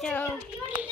So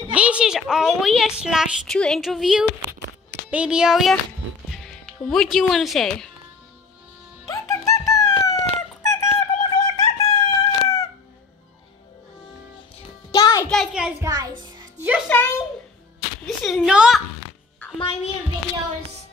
this is Aria slash two interview. Baby Aria. What do you want to say? Guys, guys, guys, guys. Just saying, this is not my real videos.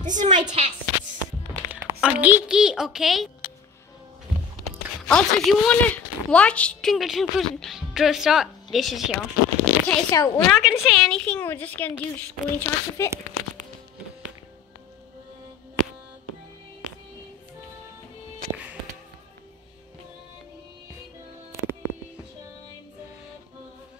This is my tests. A geeky, okay? Also, if you want to watch Twinkle Twinkle Little Star, this is here. Okay, so we're not gonna say anything. We're just gonna do screenshots of it.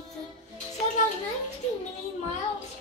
90, so about 90 million miles.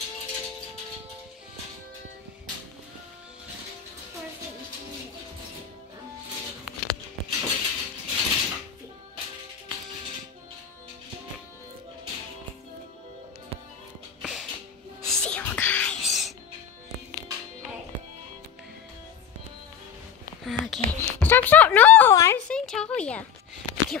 You.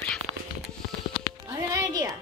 I have an idea.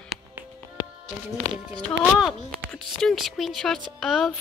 Stop. We're just doing screenshots of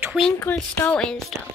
Twinkle Star and stuff.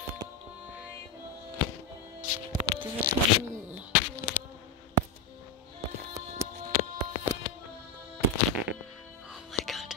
Give it to me. Oh my god.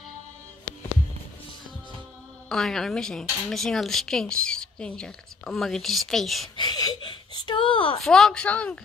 Oh my god, I'm missing. I'm missing all the strings. Screenshots. Oh my god, his face. Stop. Frog song.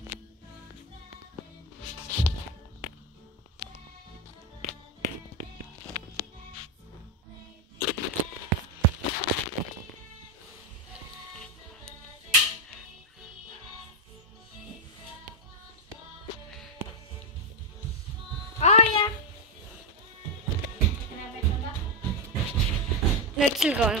No, it's still going.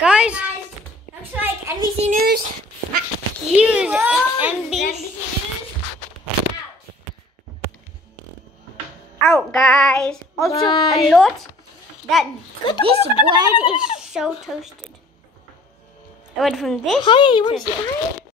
Guys, looks like NBC News. Use NBC NBC. News. Out, guys. Also, Bye. a lot that this bread is so toasted. I went from this Hi, you want to to say this. bye?